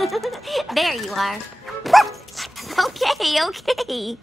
there you are. Okay, okay.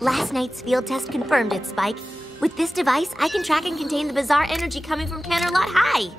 Last night's field test confirmed it, Spike. With this device, I can track and contain the bizarre energy coming from Canterlot High.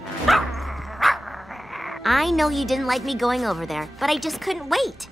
I know you didn't like me going over there, but I just couldn't wait.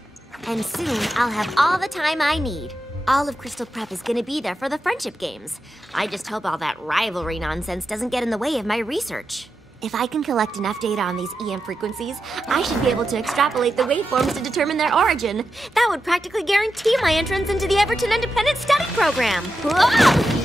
And soon, I'll have all the time I need. All of Crystal Prep is gonna be there for the friendship games. I just hope all that rivalry nonsense doesn't get in the way of my research. If I can collect enough data on these EM frequencies, I should be able to extrapolate the waveforms to determine their origin. That would practically guarantee my entrance into the Everton Independent Study Program. Whoa!